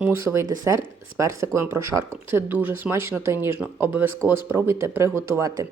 мусовий десерт з персиковим прошарком. Це дуже смачно та ніжно. Обов'язково спробуйте приготувати.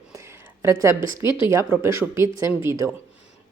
Рецепт бісквіту я пропишу під цим відео.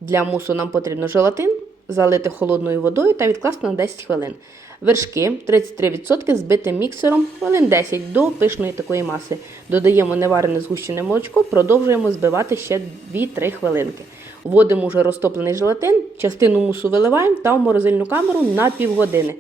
Для мусу нам потрібно желатин, залити холодною водою та відкласти на 10 хвилин. Вершки 33% збити міксером хвилин 10 до пишної такої маси. Додаємо неварене згущене молочко, продовжуємо збивати ще 2-3 хвилинки. Вводимо вже розтоплений желатин, частину мусу виливаємо та в морозильну камеру на півгодини.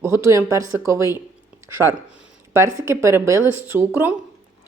Готуємо персиковий шар. Персики перебили з цукром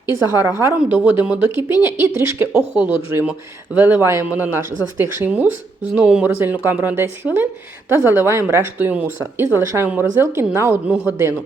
і з агар-агаром доводимо до кипіння і трішки охолоджуємо. Виливаємо на наш застигший мус, знову морозильну камеру на 10 хвилин та заливаємо рештою муса. І залишаємо морозилки на 1 годину.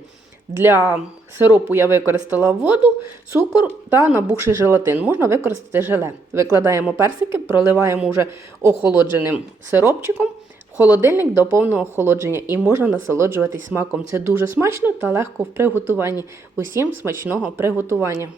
Для сиропу я використала воду, цукор та набухший желатин. Можна використати желе. Викладаємо персики, проливаємо вже охолодженим сиропчиком холодильник до повного охолодження і можна насолоджуватись смаком. Це дуже смачно та легко в приготуванні. Усім смачного приготування.